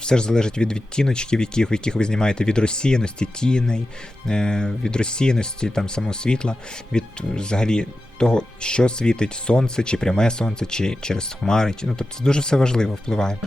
Все ж залежить від відтіночків, яких, яких ви знімаєте, від розсіяності тіней, е, від розсіяності там самого світла, від взагалі того, що світить сонце, чи пряме сонце, чи через хмари. Чи, ну, тобто це дуже все важливо впливає.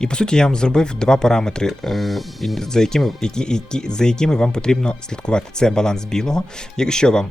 І по суті я вам зробив два параметри, е, за, якими, які, які, за якими вам потрібно слідкувати. Це баланс білого. Якщо вам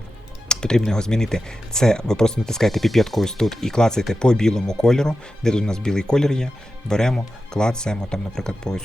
потрібно його змінити, це ви просто натискаєте піпетку ось тут і клацаєте по білому кольору, де тут у нас білий колір є. Беремо, клацаємо там, наприклад, по ось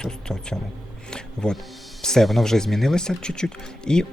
цьому. От. Все, воно вже змінилося чуть-чуть. І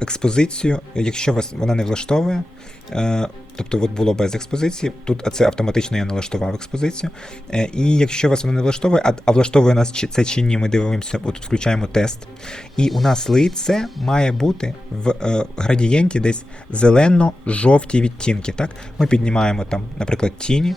експозицію, якщо вас вона не влаштовує, е, тобто от було без експозиції, тут а це автоматично я налаштував експозицію. Е, і якщо вас воно не влаштовує, а, а влаштовує нас чи це чи ні, ми дивимося, отут включаємо тест. І у нас лице має бути в е, градієнті десь зелено-жовті відтінки. Так? Ми піднімаємо там, наприклад, тіні.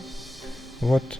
От.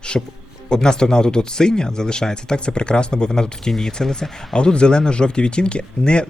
Щоб одна сторона тут от синя залишається, так це прекрасно, бо вона тут в тіні це. А отут зелено-жовті відтінки, не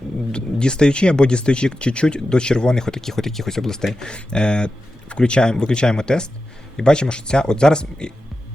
дістаючи або дістаючи чуть-чуть до червоних отаких от якихось областей. Е, включаємо, виключаємо тест і бачимо, що ця от зараз. і-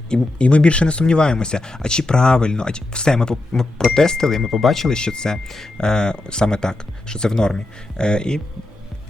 І, і ми більше не сумніваємося, а чи правильно, а чи все, ми, ми протестили, ми побачили, що це е, саме так, що це в нормі. Е, і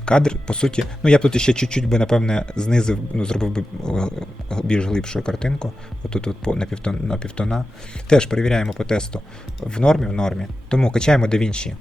кадр, по суті, ну я б тут ще чуть-чуть би, напевне, знизив, ну, зробив би е, більш глибшу картинку. Отут от на, півтона, на півтона. Теж перевіряємо по тесту. В нормі, в нормі. Тому качаємо DaVinci,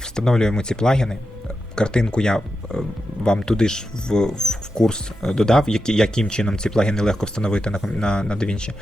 встановлюємо ці плагіни. Картинку я е, вам туди ж в, в курс е, додав, яким чином ці плагіни легко встановити на, на, на DaVinci.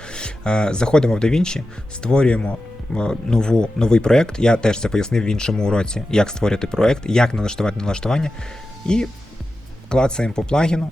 Е, Заходимо в DaVinci, створюємо е, нову, новий проект. Я теж це пояснив в іншому уроці, як створити проект, як налаштувати налаштування. І клацаємо по плагіну,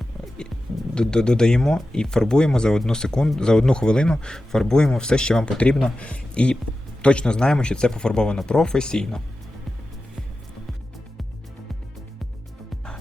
додаємо і фарбуємо за одну секунду, за одну хвилину, фарбуємо все, що вам потрібно, і точно знаємо, що це пофарбовано професійно.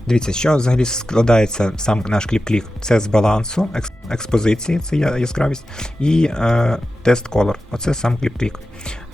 Дивіться, що взагалі складається сам наш кліп-клік. Це з балансу, експозиції, це яскравість, і е, тест color. Оце сам кліп-клік.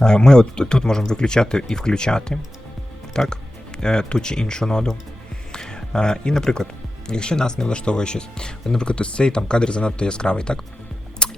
Е, ми от тут можемо виключати і включати так, е, ту чи іншу ноду. Е, і, наприклад, якщо нас не влаштовує щось, наприклад, ось цей там кадр занадто яскравий, так?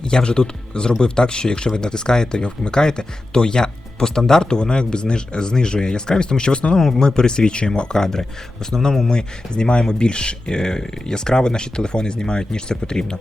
Я вже тут зробив так, що якщо ви натискаєте його вмикаєте, то я по стандарту воно якби зниж, знижує яскравість, тому що в основному ми пересвічуємо кадри. В основному ми знімаємо більш е, яскраво, наші телефони знімають, ніж це потрібно.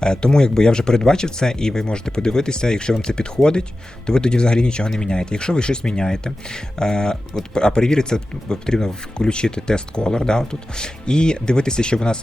Е, тому якби я вже передбачив це, і ви можете подивитися, якщо вам це підходить, то ви тоді взагалі нічого не міняєте. Якщо ви щось міняєте, е, от, а перевірити це потрібно включити тест color, да, отут, і дивитися, щоб у нас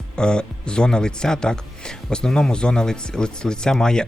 зона лиця, так, в основному зона лиця, лиця має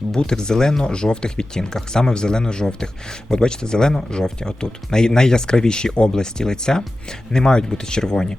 бути в зелено-жовтих відтінках, саме в зелено-жовтих. От бачите, зелено-жовті, отут. Най, найяскравіші області лиця не мають бути червоні.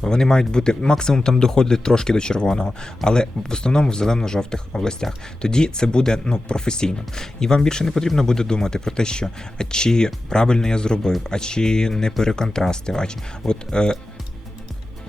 Вони мають бути максимум там доходить трошки до червоного, але в основному в зелено-жовтих областях. Тоді це буде ну, професійно. І вам більше не потрібно буде думати про те, що а чи правильно я зробив, а чи не переконтрастив, а чи от. Е,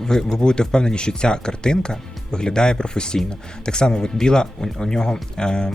ви, ви будете впевнені, що ця картинка виглядає професійно. Так само, от біла у, у нього е,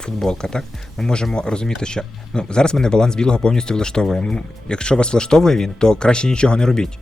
футболка, так? Ми можемо розуміти, що ну, зараз мене баланс білого повністю влаштовує. Якщо вас влаштовує він, то краще нічого не робіть,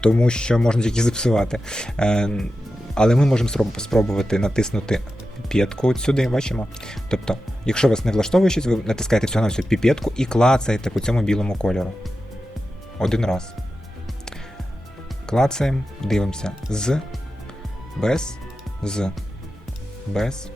тому що можна тільки зіпсувати. Е, але ми можемо спроб- спробувати натиснути піпетку от сюди, бачимо. Тобто, якщо вас не влаштовує щось, ви натискаєте всього на всю піпетку і клацаєте по цьому білому кольору. Один раз. Клацаємо, дивимося з, без, з, без,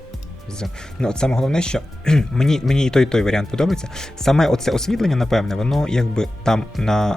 з. Ну, от саме головне, що мені, мені і той, і той варіант подобається. Саме оце освітлення, напевне, воно якби там на,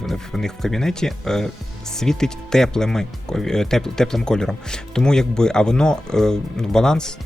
в, в них в кабінеті е, світить теплими, е, тепл, теплим кольором. Тому якби, а воно е, ну, баланс,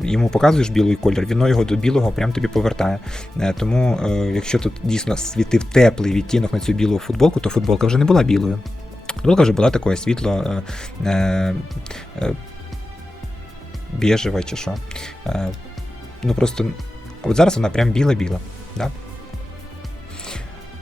йому показуєш білий колір, воно його до білого прям тобі повертає. Тому, якщо тут дійсно світив теплий відтінок на цю білу футболку, то футболка вже не була білою. Футболка вже була такою світло. Е, е, е, біжева чи що. Е, ну просто. От зараз вона прям біла-біла. Да?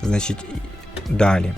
Значить, далі.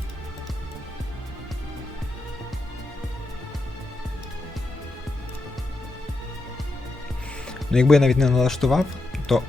Ну, якби я навіть не налаштував, то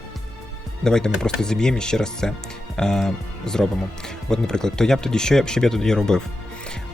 давайте ми просто зіб'ємо і ще раз це е, зробимо. От, наприклад, то я б тоді, що я, що б я тоді робив?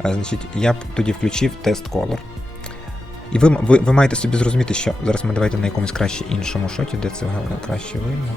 Значить, я б тоді включив тест color. І ви, ви, ви маєте собі зрозуміти, що зараз ми давайте на якомусь краще іншому шоті, де це краще видно.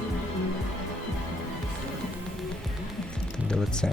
Там, Де лице,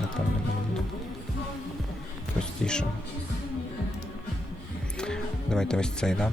напевно, простіше. Давайте ось цей, да?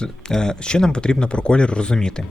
Тобто, що нам потрібно про колір розуміти?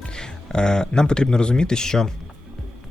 Е, Нам потрібно розуміти, що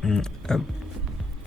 е,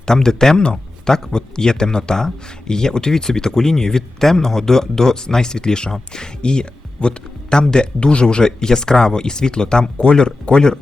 там, де темно, так, от є темнота, і є, уявіть собі таку лінію від темного до, до найсвітлішого. І от там, де дуже вже яскраво і світло, там колір, колір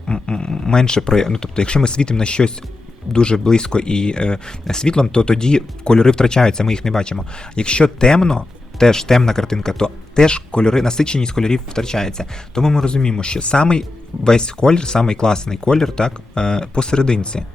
менше прояв... Ну, тобто, якщо ми світимо на щось дуже близько і е, світлом, то тоді кольори втрачаються, ми їх не бачимо. Якщо темно, теж темна картинка, то теж кольори, насиченість кольорів втрачається. Тому ми розуміємо, що самий весь колір, самий класний колір, так, е, посерединці.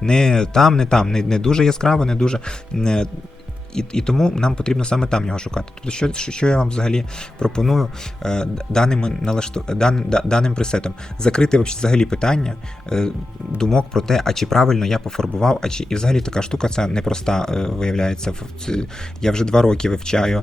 Не там, не там, не, не дуже яскраво, не дуже. Не, і, і тому нам потрібно саме там його шукати. Тобто, що, що, я вам взагалі пропоную е, даними налашту, дан, да- даним пресетом? Закрити взагалі питання е, думок про те, а чи правильно я пофарбував, а чи і взагалі така штука ця непроста е, виявляється. Я вже два роки вивчаю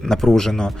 напружено.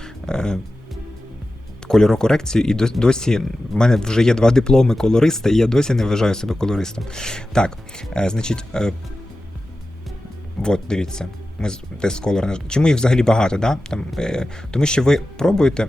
Кольорокорекцію, і досі в мене вже є два дипломи колориста, і я досі не вважаю себе колористом. Так, значить, от, дивіться, ми тест колор. Чому їх взагалі багато? Да? Там, е, тому що ви пробуєте,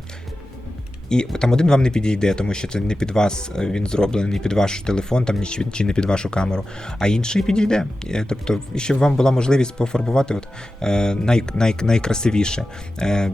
і там один вам не підійде, тому що це не під вас е, він зроблений, не під ваш телефон, там, чи- не під вашу камеру, а інший підійде. Е, Тобто, щоб вам була можливість пофарбувати от, е, най, най, найкрасивіше. Е,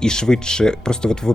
і швидше, просто от ви,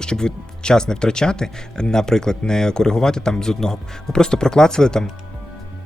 щоб ви час не втрачати, наприклад, не коригувати там з одного. Ви просто проклацали там,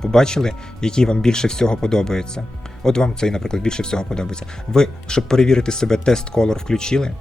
побачили, який вам більше всього подобається. От вам цей, наприклад, більше всього подобається. Ви, щоб перевірити себе, тест колор включили,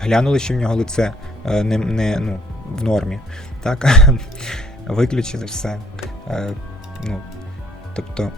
глянули, що в нього лице е, не, не ну, в нормі. Так? Виключили все. Е, ну, тобто,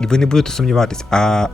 і ви не будете сумніватись, а,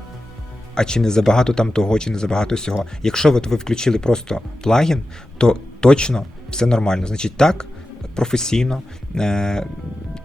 а чи не забагато там того, чи не забагато всього. Якщо от ви включили просто плагін, то точно все нормально. Значить, так, професійно. Е,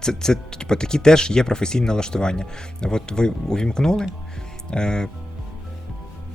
це, це типу, такі теж є професійне налаштування. От ви увімкнули, е,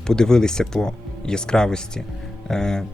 подивилися по яскравості. Е,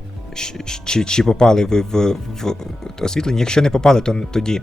чи, чи попали ви в, в освітлення. Якщо не попали, то тоді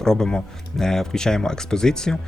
робимо, включаємо експозицію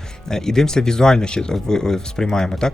і дивимося візуально, ви сприймаємо, так?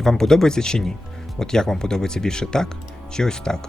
Вам подобається чи ні? От як вам подобається більше так, чи ось так?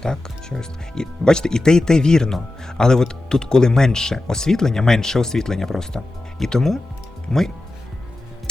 Так, чи ось І бачите, і те, і те вірно. Але от тут, коли менше освітлення, менше освітлення просто. І тому ми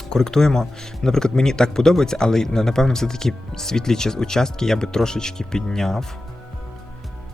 коректуємо. Наприклад, мені так подобається, але напевно, все-таки світлі участки я би трошечки підняв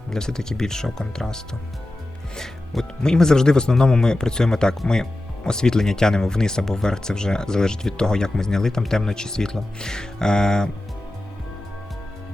для все-таки більшого контрасту. От ми, ми завжди в основному ми працюємо так. Ми освітлення тянемо вниз або вверх, це вже залежить від того, як ми зняли там темно чи світло. Е,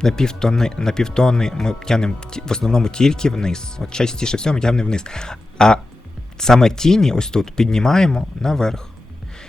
на півтони, на півтони ми тянемо ті- в основному тільки вниз. От частіше всього ми тягнемо вниз. А саме тіні ось тут піднімаємо наверх.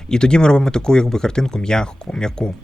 І тоді ми робимо таку якби картинку м'яку. м'яку.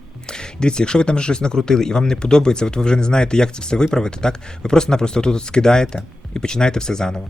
Дивіться, якщо ви там щось накрутили і вам не подобається, от ви вже не знаєте, як це все виправити, так? Ви просто-напросто тут скидаєте і починаєте все заново.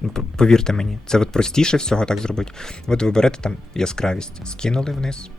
Ну, Повірте мені, це от простіше всього так зробити. От ви берете там яскравість, скинули вниз.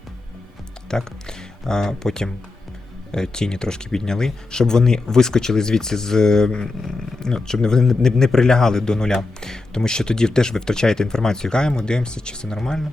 Так. А, потім тіні трошки підняли, щоб вони вискочили звідси з. Ну, щоб вони не, не, прилягали до нуля. Тому що тоді теж ви втрачаєте інформацію. Гаємо, дивимося, чи все нормально.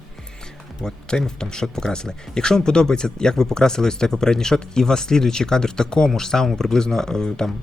От цей ми там шот покрасили. Якщо вам подобається, як ви покрасили ось цей попередній шот, і вас слідуючий кадр в такому ж самому приблизно е, там.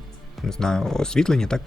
Не знаю, освітленні, так?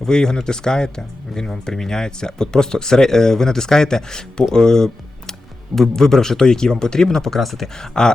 Ви його натискаєте, він вам приміняється. От просто сере- е, ви натискаєте, по, е, вибравши той, який вам потрібно покрасити, а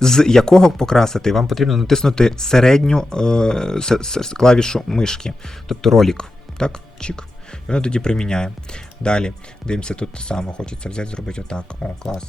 з якого покрасити, вам потрібно натиснути середню е, клавішу мишки, тобто ролик. Так, чик. І воно тоді приміняє. Далі дивимося, тут саме хочеться взяти, зробити отак. О, клас.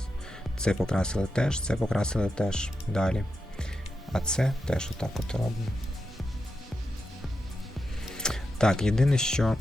Це покрасили теж, це покрасили теж. Далі. А це теж отак от робимо. Так, єдине, що.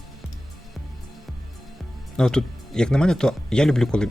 Ну, тут, як на мене, то я люблю, коли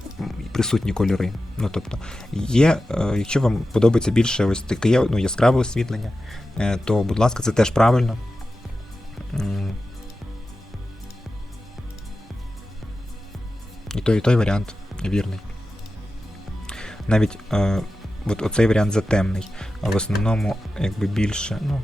присутні кольори. Ну, тобто, є, е, якщо вам подобається більше ось таке ну, яскраве освітлення, е, то, будь ласка, це теж правильно. І той, і той варіант вірний. Навіть е, от оцей варіант затемний, а в основному якби більше, ну.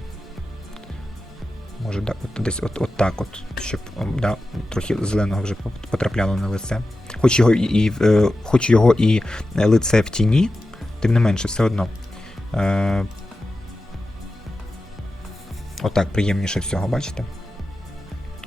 Може, да, от, десь от, от так от, щоб да, трохи зеленого вже потрапляло на лице. Хоч його і, і, е, хоч його і лице в тіні, тим не менше, все одно. Е, отак приємніше всього, бачите?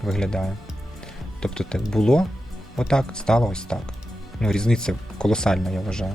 Виглядає. Тобто так було отак, стало ось так. Ну, різниця колосальна, я вважаю.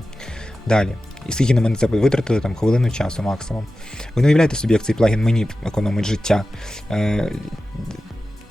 Далі. І скільки на мене це витратили, там хвилину часу максимум. Ви не уявляєте собі, як цей плагін мені економить життя. Е,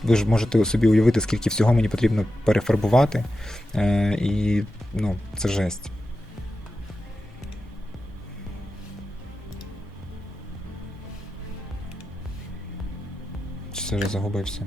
ви ж можете собі уявити, скільки всього мені потрібно перефарбувати. Е, і ну, це жесть. Чи вже загубився?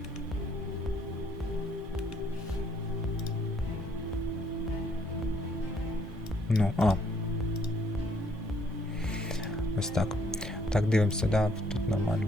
Ну, а. Ось так. Так, дивимося, да, тут нормально.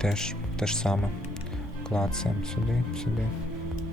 Теж, те ж саме. Клацаємо сюди, сюди.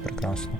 Прекрасно.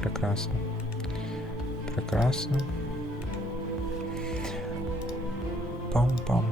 Прекрасно. Прекрасно. Пам-пам.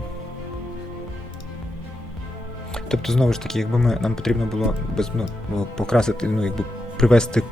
Тобто, знову ж таки, якби ми, нам потрібно було без, ну, покрасити, ну, якби привести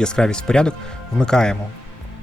яскравість в порядок, вмикаємо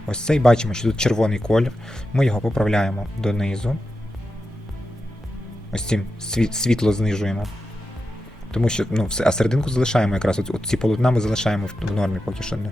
ось цей, бачимо, що тут червоний колір. Ми його поправляємо донизу. Ось цим світло знижуємо. Тому що, ну, а серединку залишаємо якраз от, ці полотна ми залишаємо в, нормі поки що. Не.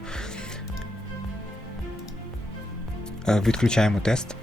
Відключаємо тест.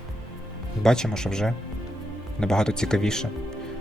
Бачимо, що вже набагато цікавіше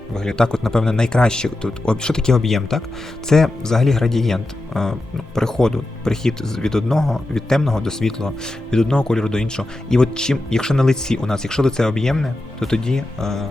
виглядає. Так, от, напевно, найкраще тут. Що таке об'єм, так? Це взагалі градієнт е, ну, переходу, перехід від одного, від темного до світлого, від одного кольору до іншого. І от чим, якщо на лиці у нас, якщо лице об'ємне, то тоді. Е,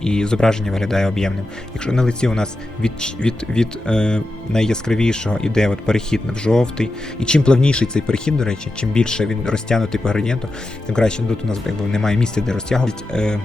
і зображення виглядає об'ємним. Якщо на лиці у нас від, від, від е, найяскравішого іде от перехід в жовтий, і чим плавніший цей перехід, до речі, чим більше він розтягнутий по градієнту, тим краще Ну, тут у нас якби, немає місця, де розтягувати. Е,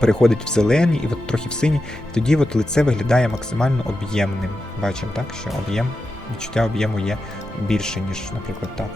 переходить в зелені і от трохи в синій, тоді от лице виглядає максимально об'ємним. Бачимо, так, що об'єм, відчуття об'єму є більше, ніж, наприклад, так.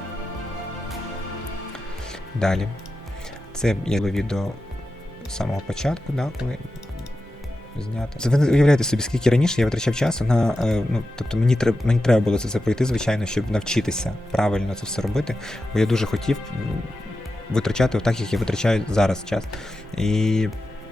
Далі. Це є відео з самого початку, да, коли знято. Ви уявляєте собі, скільки раніше я витрачав часу на. е, Ну, тобто мені треба, мені треба було це все пройти, звичайно, щоб навчитися правильно це все робити. Бо я дуже хотів витрачати отак, як я витрачаю зараз час. І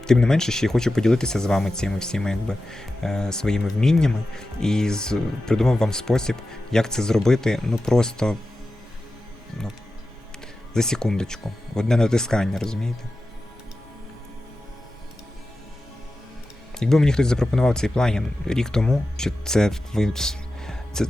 тим не менше, ще й хочу поділитися з вами цими всіми якби, е, своїми вміннями і з, придумав вам спосіб, як це зробити, ну просто ну, за секундочку. Одне натискання, розумієте? Якби мені хтось запропонував цей плагін рік тому, що це, це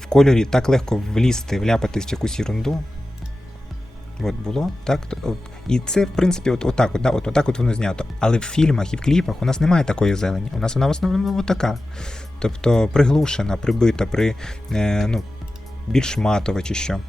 в кольорі так легко влізти, вляпатись в якусь ерунду. От було, так? І це, в принципі, от, отак, от, да, от, отак от воно знято. Але в фільмах і в кліпах у нас немає такої зелені. У нас вона в основному отака. Тобто приглушена, прибита, при, е, ну, більш матова чи що.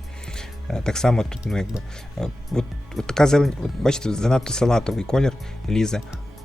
Е, Так само тут, ну якби. е, От, от така зелень, от, бачите, занадто салатовий колір лізе.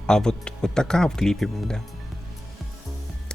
А от, от така в кліпі буде.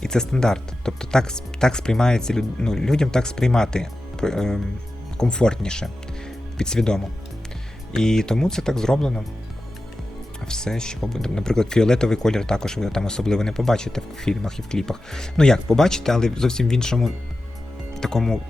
І це стандарт. Тобто так, так сприймається ну, людям так сприймати пр- ем, комфортніше, підсвідомо. І тому це так зроблено. А все, що побу- наприклад, фіолетовий колір також ви там особливо не побачите в фільмах і в кліпах. Ну як, побачите, але зовсім в іншому такому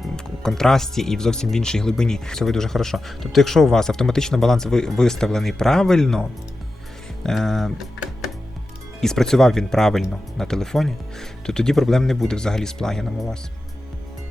контрасті і в зовсім в іншій глибині. Це ви дуже хорошо. Тобто, якщо у вас автоматично баланс виставлений правильно, е- і спрацював він правильно на телефоні, то тоді проблем не буде взагалі з плагіном у вас.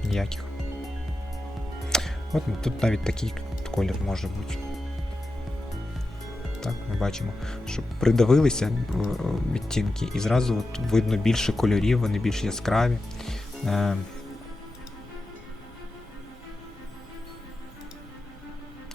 Ніяких. От тут навіть такий колір може бути. Так, ми бачимо, що придавилися е, відтінки, і зразу от видно більше кольорів, вони більш яскраві. Е,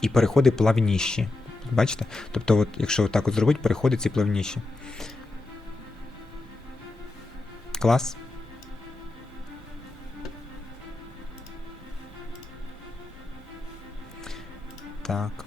І переходи плавніші. Бачите? Тобто, от, якщо так от зробити, переходи ці плавніші. Клас. Так.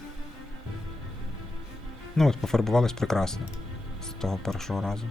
Ну от пофарбувалось прекрасно з того першого разу.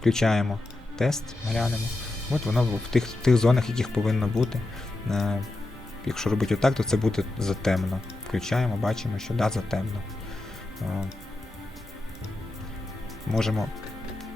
Включаємо тест, глянемо. От воно в тих в тих зонах, яких повинно бути. Е, Якщо робити отак, то це буде затемно. Включаємо, бачимо, що да, затемно. Е, можемо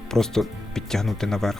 просто підтягнути наверх.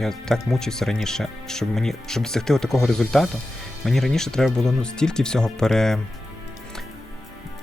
Я так мучився раніше, щоб мені, щоб досягти такого результату, мені раніше треба було ну, стільки всього пере...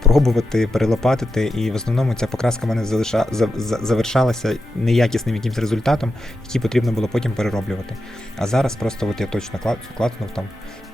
пробувати, перелопатити, і в основному ця покраска в мене залиша... за... за- завершалася неякісним якимось результатом, який потрібно було потім перероблювати. А зараз просто от я точно кла- клацнув там,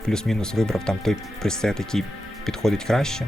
плюс-мінус вибрав там той пресет, який підходить краще.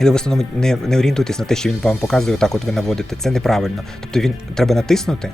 І ви в основному не, не орієнтуйтесь на те, що він вам показує, так от ви наводите. Це неправильно. Тобто він треба натиснути,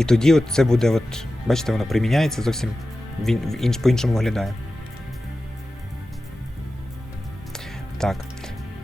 і тоді от це буде, от, бачите, воно приміняється зовсім інш, по-іншому виглядає. Так,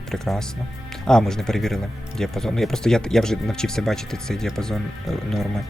прекрасно. А, ми ж не перевірили діапазон. Ну, я просто я, я вже навчився бачити цей діапазон е, норми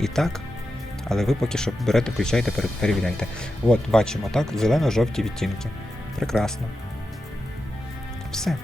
і так. Але ви поки що берете, включайте, перевіряйте. От, бачимо, так, зелено-жовті відтінки. Прекрасно. Все.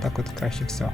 Так от краще всього.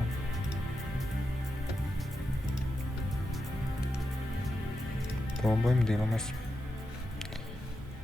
Пробуємо, дивимось.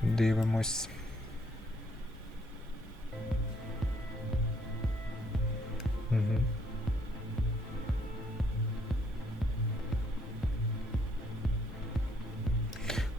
Дивимось. Угу.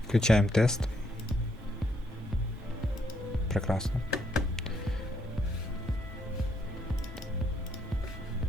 Включаємо тест. Прекрасно.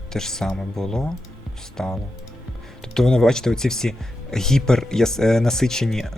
Те ж саме було, стало. Тобто воно, бачите, оці всі гіпер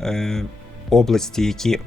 е, області, які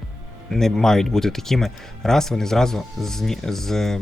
не мають бути такими, раз вони зразу з,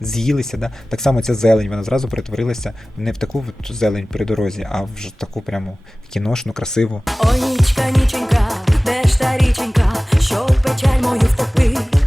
з'їлися. Да? Так само ця зелень, вона зразу перетворилася не в таку зелень при дорозі, а в таку прямо кіношну, красиву. Нічка, ніченька, де ж та річенька, що печаль мою втопить?